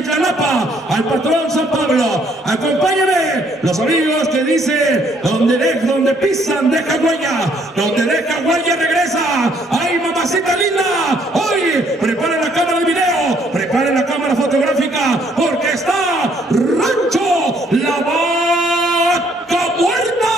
Chiclanapa, al patrón San Pablo. Acompáñame, los amigos que dicen, donde, de, donde pisan, deja huella, donde deja huella, regresa. ¡Ay, mamacita linda! Hoy, preparen la cámara de video, preparen la cámara fotográfica, porque está Rancho la Vaca Muerta.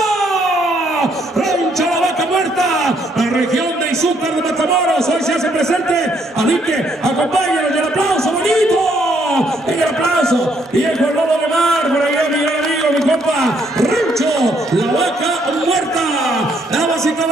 Rancho la Vaca Muerta, la región de Izúcar de Matamoros, hoy se hace presente, así que acompáñenos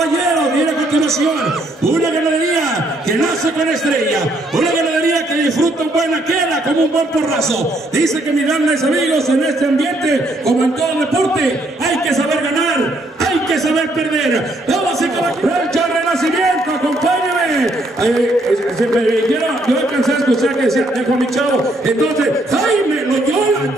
caballeros, viene a continuación una ganadería que nace con estrella, una ganadería que disfruta un buen aquela como un buen porrazo. Dice que mi mis amigos, en este ambiente, como en todo deporte, hay que saber ganar, hay que saber perder. Vamos a caballeros, renacimiento, acompáñame. Eh, eh, yo, yo alcancé a escuchar que decía, dejo a mi chavo. Entonces, Jaime Loyola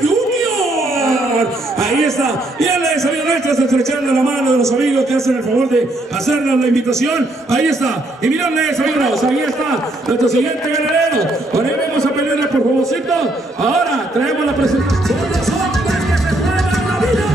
Junior. Ahí está. Y él les había nuestra estrechando la mano de los amigos hacen el favor de hacernos la invitación. Ahí está. Y mirenles, amigos, ahí está nuestro siguiente ganadero. Ahora vamos a pedirle por favorcito. Ahora traemos la presentación. Son que se la vida.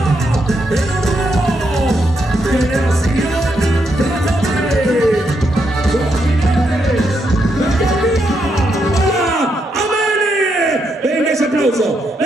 El aplauso.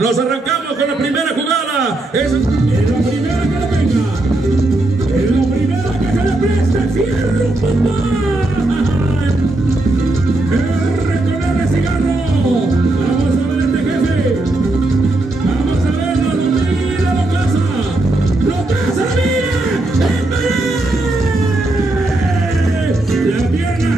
Los arrancamos con la primera jugada.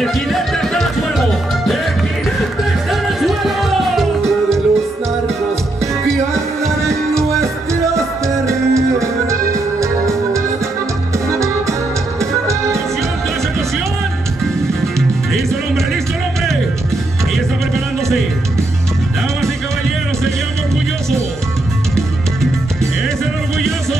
Tenho que deter.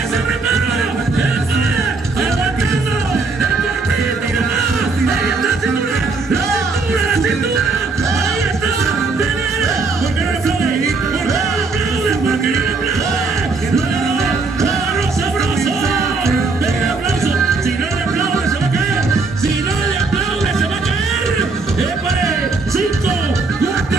Every a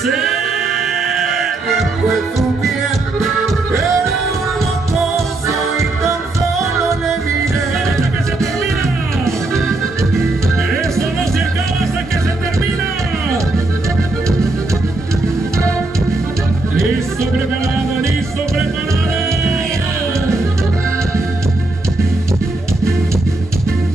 Listen.